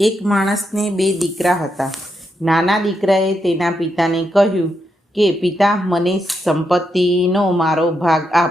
એક માણસને બે દીકરા હતા. નાના દીકરાએ તેના પિતાને કહ્યું કે, પિતા, મને સંપત્તિનો મારો ભાગ આપ.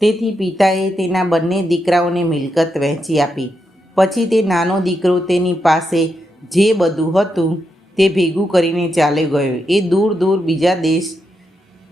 તેથી પિતાએ તેના બંને દીકરાઓને મિલકત વહેંચી આપી. પછી તે નાનો દીકરો તેની પાસે જે બધું હતું તે ભેગું કરીને ચાલ્યો ગયો. એ દૂર દૂર બીજા દેશ,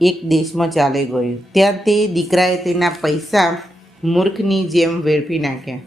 એક દેશમાં ચાલ્યો ગયો. ત્યાં તે દીકરાએ તેના પૈસા મૂર્ખની જેમ વેડફી નાખ્યા.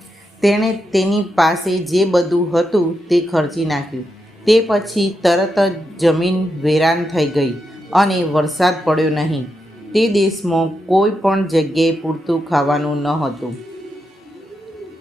તેણે તેની પાસે જે બધું હતું તે ખર્ચી નાખ્યું. તે પછી તરત જ જમીન વેરાન થઈ ગઈ અને વરસાદ પડ્યો નહીં. તે દેશમાં કોઈ પણ જગ્યાએ પૂરતું ખાવાનું ન હતું.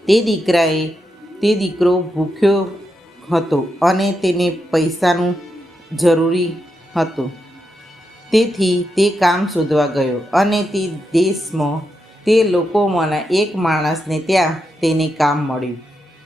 તે દીકરાએ તે દીકરો ભૂખ્યો હતો અને તેને પૈસાનું જરૂરી હતું. તેથી તે કામ શોધવા ગયો અને તે દેશમાં તે લોકોમાંના એક માણસને ત્યાં તેને કામ મળ્યું.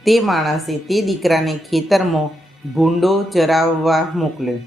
તે માણસે તે દીકરાને ખેતરમાં ભૂંડો ચરાવવા મોકલ્યો.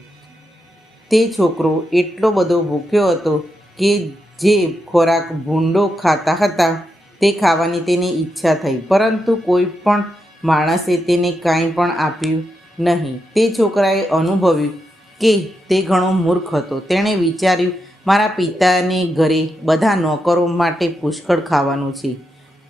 તે છોકરો એટલો બધો ભૂખ્યો હતો કે જે ખોરાક ભૂંડો ખાતા હતા તે ખાવાની તેની ઈચ્છા થઈ. પરંતુ કોઈ પણ માણસે તેને કાંઈ પણ આપ્યું નહીં. તે છોકરાએ અનુભવ્યું કે તે ઘણો મૂર્ખ હતો. તેણે વિચાર્યું, મારા પિતાને ઘરે બધા નોકરો માટે પુષ્કળ ખાવાનું છે.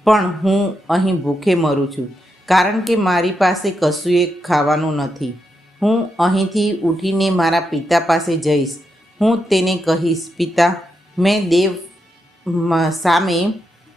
પણ હું અહીં ભૂખે મરું છું, કારણ કે મારી પાસે કશું એક ખાવાનું નથી. હું અહીંથી ઉઠીને મારા પિતા પાસે જઈશ. હું તેને કહીશ, પિતા, મેં દેવ સામે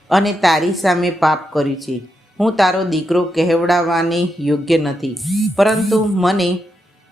અને તારી સામે પાપ કર્યું છે. હું તારો દીકરો કહેવડાવવાને યોગ્ય નથી. પરંતુ મને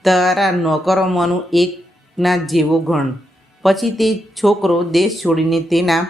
તારા નોકરોમાંનું એકના જેવો ગણ. પછી તે છોકરો દેશ છોડીને તેના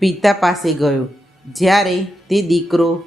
પિતા પાસે ગયો. જ્યારે તે દીકરો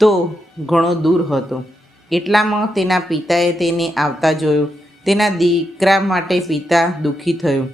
તો ઘણો દૂર હતો. એટલામાં તેના પિતાએ તેને આવતા જોયો. તેના દીકરા માટે પિતા દુઃખી થયો.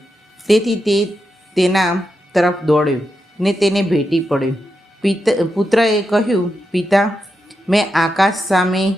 તેથી તે તેના તરફ દોડ્યો ને તેને ભેટી પડ્યો. પિતા, પુત્રએ કહ્યું, પિતા, મેં આકાશ સામે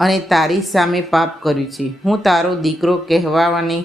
અને તારી સામે પાપ કર્યું છે. હું તારો દીકરો કહેવાને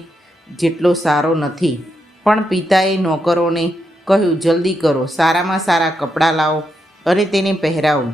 જેટલો સારો નથી. પણ પિતાએ નોકરોને કહ્યું, જલ્દી કરો, સારામાં સારા કપડાં લાવો અને તેને પહેરાવો.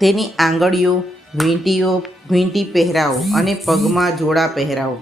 તેની આંગળીઓ વીંટીઓ, વીંટી પહેરાવો અને પગમાં જોડા પહેરાવો.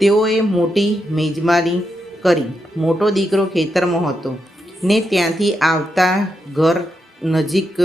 તેઓએ મોટી મેજમાની કરી. મોટો દીકરો ખેતરમાં હતો ને ત્યાંથી આવતા ઘર નજીક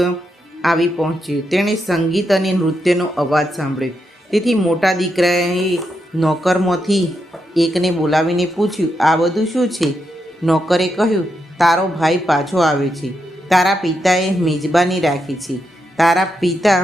આવી પહોંચ્યું. તેણે સંગીત અને નૃત્યનો અવાજ સાંભળ્યો. તેથી મોટા દીકરાએ નોકરમાંથી એકને બોલાવીને પૂછ્યું, આ બધું શું છે? નોકરે કહ્યું, તારો ભાઈ પાછો આવે છે. તારા પિતાએ મેજબાની રાખી છે. તારા પિતા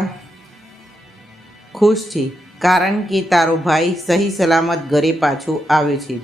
ખુશ છે, કારણ કે તારો ભાઈ સહી સલામત ઘરે પાછો આવે છે.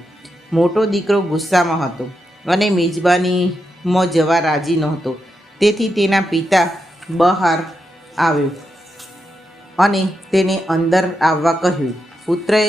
મોટો દીકરો ગુસ્સામાં હતો અને મેજબાનીમાં જવા રાજી નહોતો. તેથી તેના પિતા બહાર આવ્યો અને તેને અંદર આવવા કહ્યું. પુત્રએ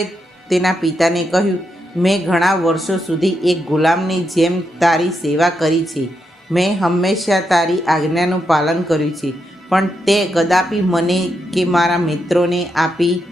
તેના પિતાને કહ્યું મેં ઘણા વર્ષો સુધી એક ગુલામની જેમ તારી સેવા કરી છે. મેં હંમેશા તારી આજ્ઞાનું પાલન કર્યું છે. પણ તે કદાપી મને કે મારા મિત્રોને આપી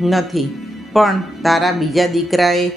નથી. પણ તારા બીજા દીકરાએ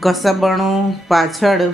કસબણો પાછળ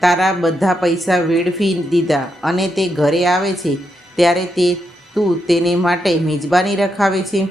તારા બધા પૈસા વેડફી દીધા અને તે ઘરે આવે છે. ત્યારે તે, તું તેને માટે મેજબાની રખાવે છે.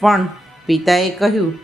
પણ પિતાએ કહ્યું,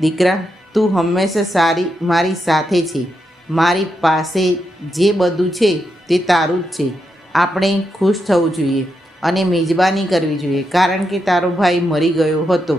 દીકરા તું હંમેશા સારી મારી સાથે છે. મારી પાસે જે બધું છે તે તારું જ છે. આપણે ખુશ થવું જોઈએ અને મેજબાની કરવી જોઈએ કારણ કે તારો ભાઈ મરી ગયો હતો.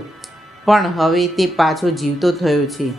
પણ હવે તે પાછો જીવતો થયો છે.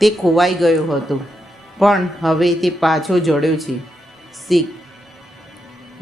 તે ખોવાઈ ગયો હતો. પણ હવે તે પાછો જડ્યો છે. શીખ.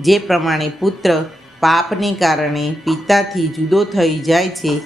જે પ્રમાણે પુત્ર પાપને કારણે પિતાથી જુદો થઈ જાય છે,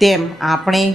તેમ આપણે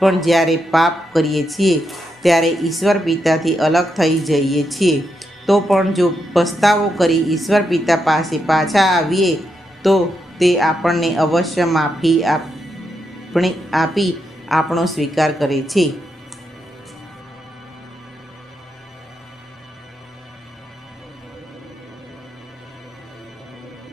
પણ જ્યારે પાપ કરીએ છીએ, ત્યારે ઈશ્વર પિતાથી અલગ થઈ જઈએ છીએ. તો પણ જો પસ્તાવો કરી ઈશ્વર પિતા પાસે પાછા આવીએ, તો તે આપણને અવશ્ય માફી આપણે આપી આપણો સ્વીકાર કરે છે.